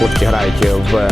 куртки грають в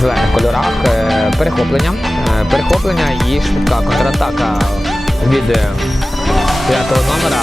зелених кольорах. Е, Перехоплення. Е, Перехоплення і швидка контратака від п'ятого номера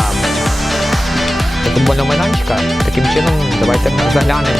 футбольного майданчика. Таким чином, давайте заглянемо.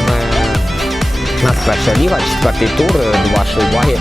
У нас перша ліга, четвертий тур до вашої уваги.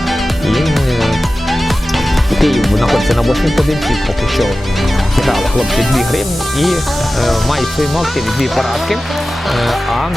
І Київ знаходиться на восьмій позиції, поки що зіграли хлопці дві гри і е, мають в своєму дві поразки. Е, а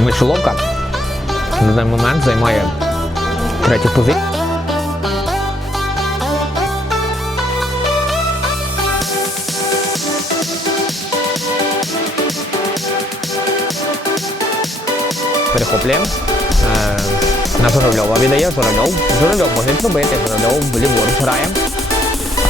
Мишоловка на даний момент займає третю позицію. Перехоплюємо. Е, на Журавльова віддає Журавльов. Журавльов може пробити, Журавльов ліворуч грає.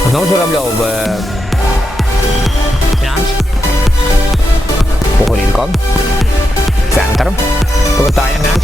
Знову Журавльов. е, М'яч. Погорілько. Центр. Повертає м'яч.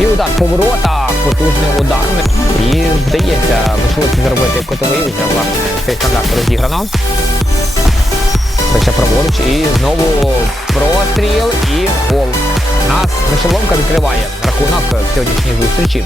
І удар по воротах, потужний удар. І вдається вишилося зробити котовий вже цей стандарт розіграно. Дальше праворуч і знову простріл і гол. Нас Мишеловка відкриває рахунок в сьогоднішній зустрічі.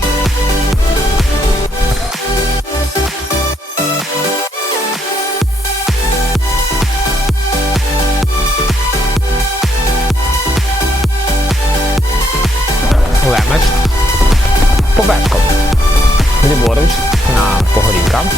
На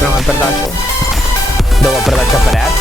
Прямо передачу. Дова передача вперед.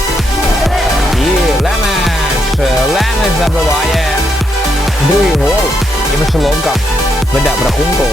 І Лемеш. Лемеш забиває другий гол. І Мишеловка веде в рахунку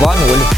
2-0.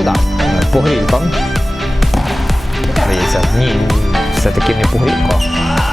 Удар? Погрілька. Здається, ні, все-таки не погрілька,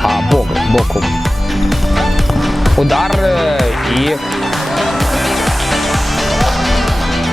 а бок, боку. Удар е, і.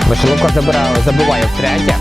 Мишеловка забирає, забиває втретє.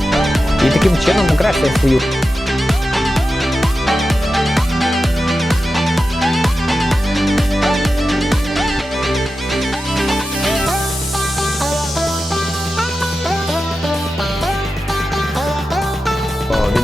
І таким чином окреслює свою.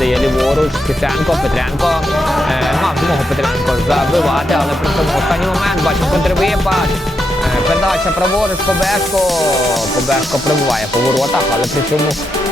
Віддає ліворуч, Петренко, Петренко. Е, змогу Петренко забивати, але при цьому останній момент бачимо контрвипад. Е, передача праворуч, Побешко. Побешко пробиває по воротах, але при цьому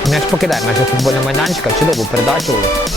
м'яч покидає майже футбольного майданчика. Чудову передачу,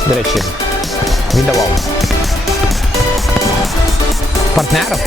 до речі, віддавав партнерам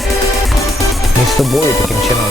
між собою таким чином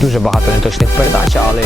дуже багато неточних передач, але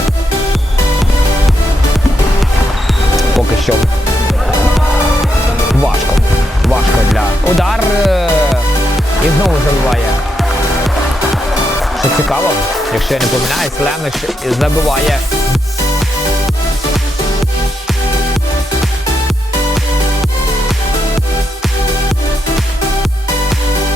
поки що цікаво, якщо я не помиляюсь, Лемеш забиває.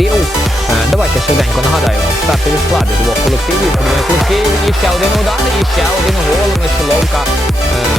Е, Давайте швиденько нагадаємо стартові склади двох колективів. Клубків. І ще один удар, і ще один гол. Мишеловка е,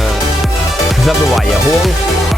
забиває гол.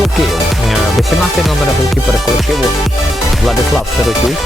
Гол клубків. 18 номер голкіпера колективу Владислав Сиротюк.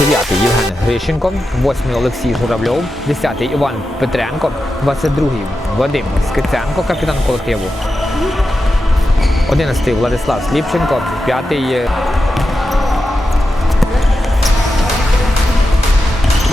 9-й Євген Грищенко, 8-й Олексій Журавльов, 10-й Іван Петренко, 22-й Вадим Скиценко, капітан колективу. 11-й Владислав Сліпченко, 5-й е,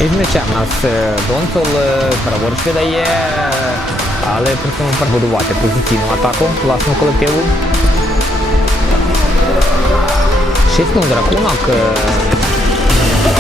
І з м'ячем нас е, Донцол е, праворуч видає, але при цьому побудувати позиційну атаку власного колективу. 6-0 рахунок. е,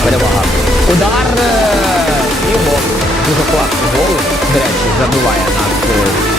Перевага. Удар е, і гол. Дуже класний гол. До речі, забиває нас.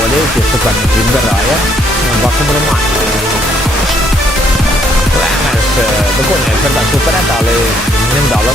Доходить, і суперник відбирає. Баком Роман. Лемеш е, виконує передачу вперед, але не вдало.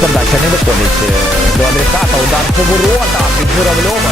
Передача не доходить е, до адресата. Удар по воротах від Журавльова.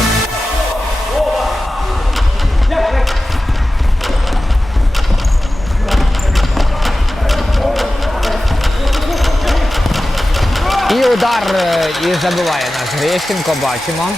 І удар е, і забиває наш Грищенко, бачимо.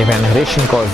Євген Грищенко.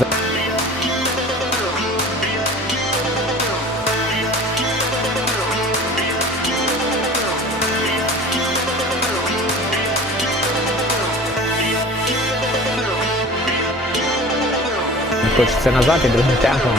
Хочеться назад і другим темпом.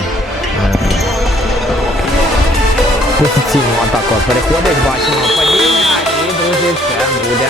Позиційну атаку переходить, бачимо падіння і, друзі, це буде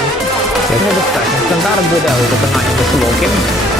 як небезпечний стандарт буде у виконанні Мишоловки.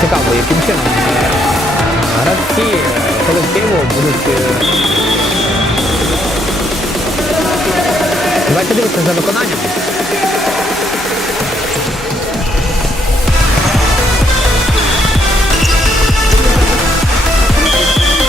Цікаво, яким чином гравці колективу будуть. е, Давайте дивитися за виконанням.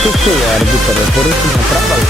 Фіксує арбітер порушення правил.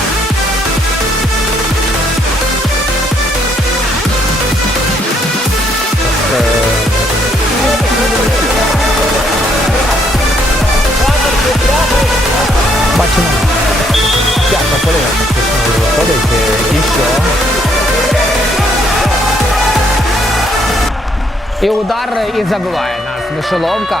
І удар і забиває нас Мишоловка.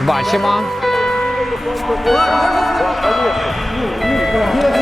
Бачимо.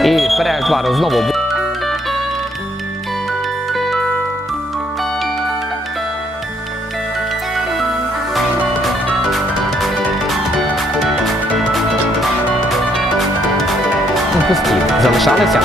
І вару знову. пусті залишалися.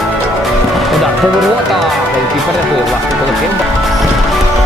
Удар поворота, голкіпер рятує власний колектив.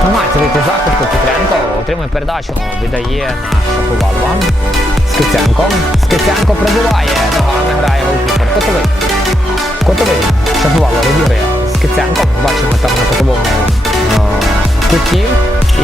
Намагається вийти з захисту, Петренко отримує передачу, віддає на Шаповалова. Скиценко. Скиценко прибуває, ногами грає голкіпер. Котовий. Котовий. Шаповалов розіграє Скиценко. Бачимо там на котовому е, куті.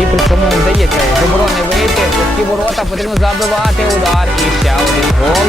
І при цьому вдається з оборони вийти, пусті ворота, потрібно забивати удар. І ще один гол.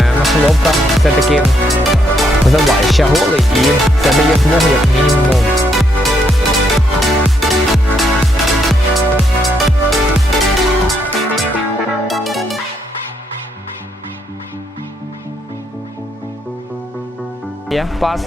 Е, Машоловка все-таки забиває ще голи і це дає змогу як мінімум. Пас.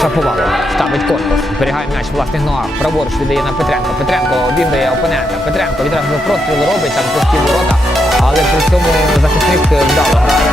Шаповало. Ставить корпус. Зберігає м'яч власних ногах. Праворуч віддає на Петренко. Петренко обіграє опонента. Петренко відразу простріл робить, там пусті ворота, але при цьому захисник вдало грає.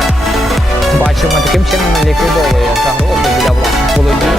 Бачимо, таким чином ліквідовує загрозу біля власних володінь.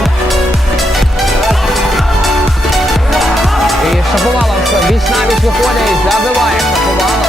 І Шаповалов віч навіч виходить, забиває Шаповалов.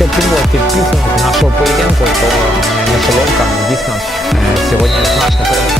Якщо підводити підсумок нашого поєдинку, то Мишеловка дійсно е, сьогодні значно перемогла.